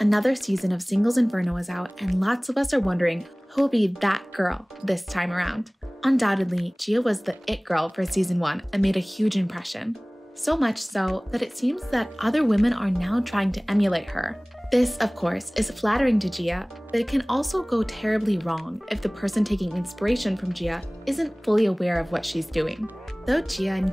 Another season of Singles Inferno is out, and lots of us are wondering who will be that girl this time around. Undoubtedly, Jia was the it girl for season 1 and made a huge impression. So much so that it seems that other women are now trying to emulate her. This, of course, is flattering to Jia, but it can also go terribly wrong if the person taking inspiration from Jia isn't fully aware of what she's doing. Though Jia and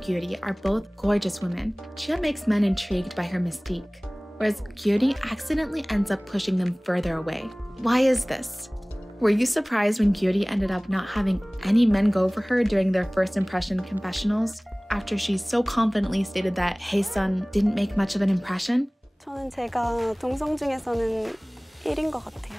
Gyuri are both gorgeous women, Jia makes men intrigued by her mystique, whereas Gyuri accidentally ends up pushing them further away. Why is this? Were you surprised when Gyuri ended up not having any men go for her during their first impression confessionals? After she so confidently stated that Haesun didn't make much of an impression? 저는 제가 동성 중에서는 1인 것 같아요.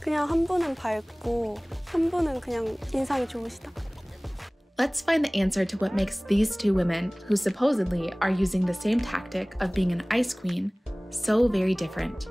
그냥 한 분은 밝고 한 분은 그냥 인상이 좋으시다. Let's find the answer to what makes these two women, who supposedly are using the same tactic of being an ice queen, so very different.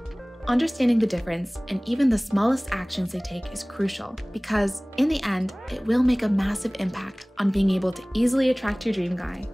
Understanding the difference and even the smallest actions they take is crucial because, in the end, it will make a massive impact on being able to easily attract your dream guy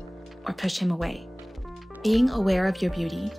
or push him away. Being aware of your beauty.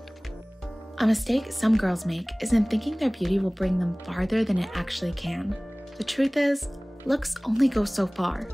A mistake some girls make is in thinking their beauty will bring them farther than it actually can. The truth is, looks only go so far.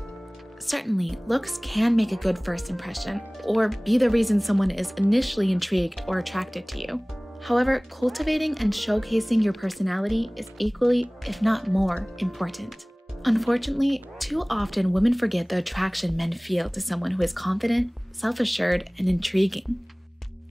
Certainly, looks can make a good first impression or be the reason someone is initially intrigued or attracted to you. However, cultivating and showcasing your personality is equally, if not more, important. Unfortunately, too often women forget the attraction men feel to someone who is confident, self assured, and intriguing.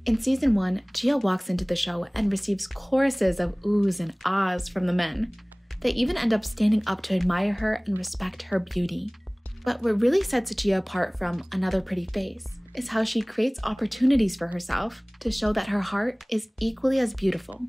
In season 1, Jia walks into the show and receives choruses of oohs and ahs from the men. They even end up standing up to admire her and respect her beauty. But what really sets Jia apart from another pretty face is how she creates opportunities for herself to show that her heart is equally as beautiful.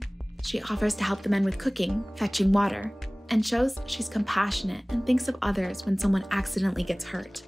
She offers to help the men with cooking, fetching water, and shows she's compassionate and thinks of others when someone accidentally gets hurt.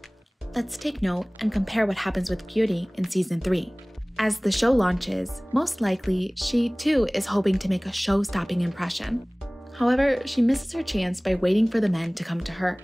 Let's take note and compare what happens with Gyuri in season 3. As the show launches, most likely she too is hoping to make a show stopping impression. However, she misses her chance by waiting for the men to come to her.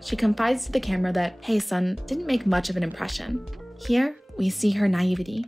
She confides to the camera that Haesun, didn't make much of an impression, here, we see her naivety.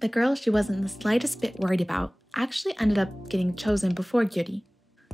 The girl she wasn't the slightest bit worried about actually ended up getting chosen before Gyuri.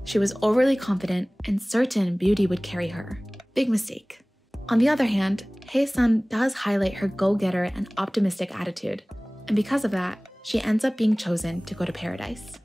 She was overly confident and certain beauty would carry her. Big mistake. On the other hand, Haesun does highlight her go-getter and optimistic attitude, and because of that, she ends up being chosen to go to paradise.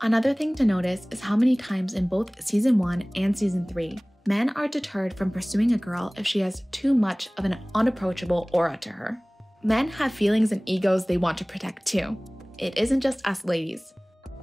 Another thing to notice is how many times in both season 1 and season 3, men are deterred from pursuing a girl if she has too much of an unapproachable aura to her. Men have feelings and egos they want to protect too. It isn't just us ladies.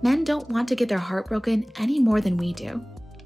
Men don't want to get their heart broken any more than we do.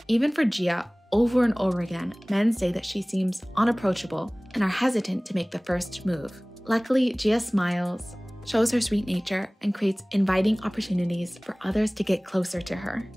Even for Jia, over and over again, men say that she seems unapproachable and are hesitant to make the first move. Luckily, Jia smiles, shows her sweet nature, and creates inviting opportunities for others to get closer to her.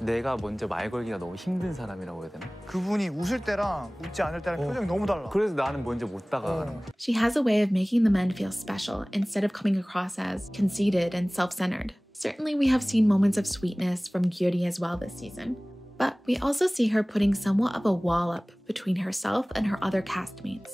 내가 먼저 말 걸기가 너무 힘든 사람이라고 해야 되나? 그분이 웃을 때랑 웃지 않을 때랑 어. 표정이 너무 달라. 그래서 나는 먼저 못 다가가는 어. She has a way of making the men feel special instead of coming across as conceited and self-centered. Certainly we have seen moments of sweetness from Gyuri as well this season. But we also see her putting somewhat of a wall up between herself and her other castmates,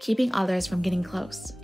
keeping others from getting close.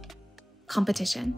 Competition.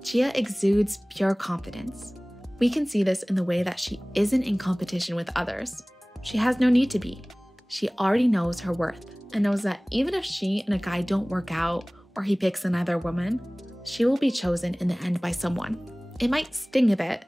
Jia exudes pure confidence, we can see this in the way that she isn't in competition with others. She has no need to be. She already knows her worth and knows that even if she and a guy don't work out or he picks another woman, she will be chosen in the end by someone. It might sting a bit,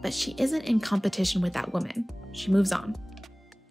but she isn't in competition with that woman. She moves on.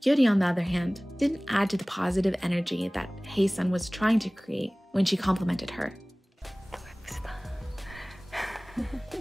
Gyuri, on the other hand, didn't add to the positive energy that Haesun was trying to create when she complimented her.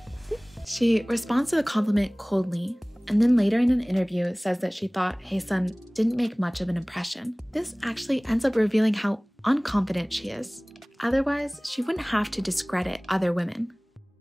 She responds to the compliment coldly, and then later in an interview says that she thought Haesun didn't make much of an impression. This actually ends up revealing how unconfident she is. Otherwise, she wouldn't have to discredit other women.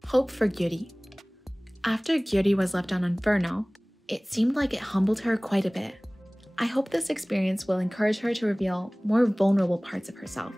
Hope for Gyuri. After Gyuri was left on Inferno, it seemed like it humbled her quite a bit. I hope this experience will encourage her to reveal more vulnerable parts of herself.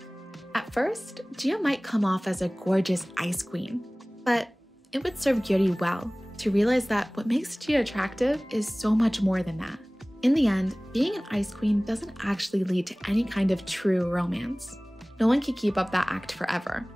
At first, Jia might come off as a gorgeous ice queen, but it would serve Gyuri well to realize that what makes Jia attractive is so much more than that. In the end, being an ice queen doesn't actually lead to any kind of true romance. No one can keep up that act forever.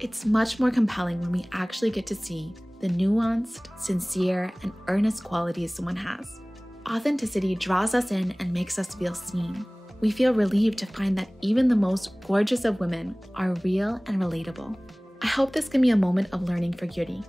It's much more compelling when we actually get to see the the nuanced, sincere, and earnest qualities someone has. Authenticity draws us in and makes us feel seen. We feel relieved to find that even the most gorgeous of women are real and relatable. I hope this can be a moment of learning for Gyuri.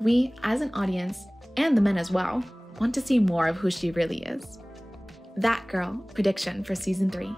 We, as an audience, and the men as well, want to see more of who she really is. That Girl prediction for season 3.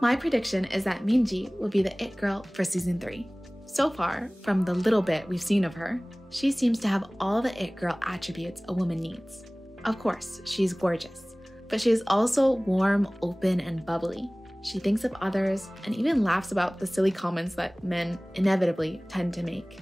My prediction is that Minji will be the it girl for season 3. So far, from the little bit we've seen of her, she seems to have all the it girl attributes a woman needs. Of course, she's gorgeous, but she is also warm, open, and bubbly. She thinks of others and even laughs about the silly comments that men inevitably tend to make.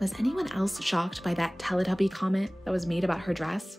Was anyone else shocked by that Teletubby comment that was made about her dress?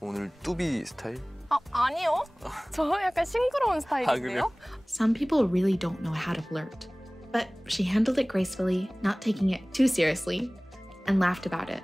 오늘 뚜비 스타일? 아, 아니요. 저 약간 싱그러운 스타일인데요. Some people really don't know how to flirt. But she handled it gracefully, not taking it too seriously, and laughed about it.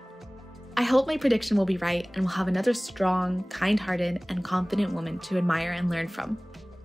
I hope my prediction will be right and we'll have another strong, kind hearted, and confident woman to admire and learn from.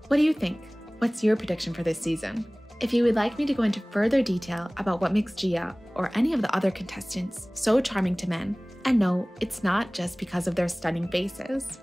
What do you think? What's your prediction for this season? If you would like me to go into further detail about what makes Jia or any of the other contestants so charming to men, and no, it's not just because of their stunning faces,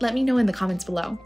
let me know in the comments below.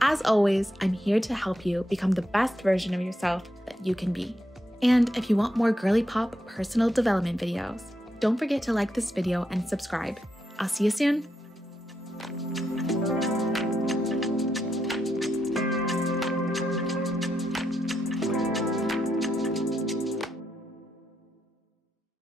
As always, I'm here to help you become the best version of yourself that you can be. And if you want more girly pop personal development videos, don't forget to like this video and subscribe. I'll see you soon.